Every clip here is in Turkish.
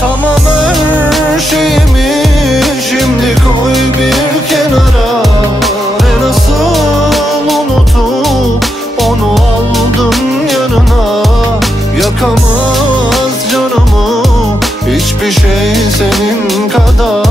Tamam her şeyimi şimdi koy bir kenara. Ve nasıl unutup onu aldım yanına. Yakamaz canımı hiçbir şey senin kadar.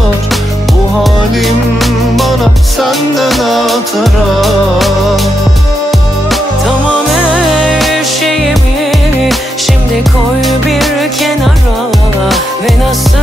Nasıl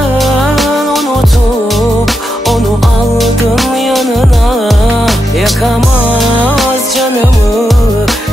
unutup onu aldın yanına. Yakamaz canımı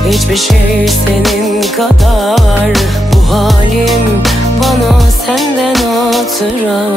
hiçbir şey senin kadar. Bu halim bana senden hatıra.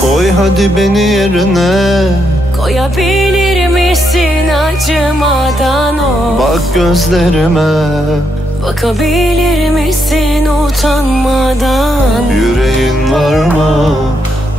Koy hadi beni yerine. Koyabilir misin acımadan o? Bak gözlerime Bakabilir misin utanmadan? Yüreğin var mı?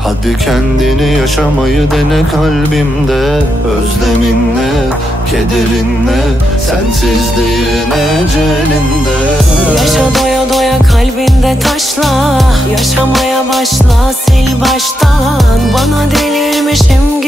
Hadi kendini yaşamayı dene kalbimde. Özleminle, kederinle Sensizliğin ecelinde Yaşa doya doya kalbinde taşla. Yaşamaya başla sil baştan. Bana delirmişim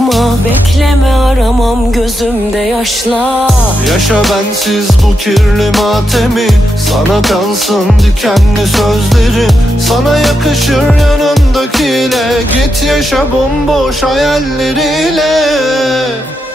bakma Bekleme aramam gözümde yaşla. Yaşa bensiz bu kirli matemi. Sana kalsın dikenli sözleri. Sana yakışır yanındakiyle. Git yaşa bomboş hayalleriyle.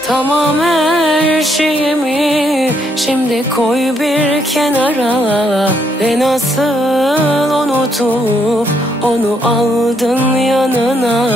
Tamam her şeyimi şimdi koy bir kenara. Ve nasıl unutup onu aldın yanına.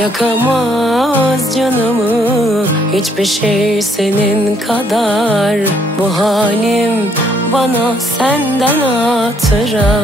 Yakamaz canımı. Hiçbir şey senin kadar. Bu halim bana senden hatıra.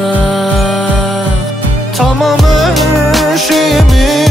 Tamam her şeyimi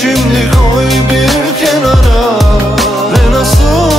şimdi koy bir kenara. Ve nasıl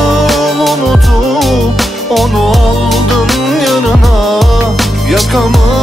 unutup onu aldın yanına. Yakamaz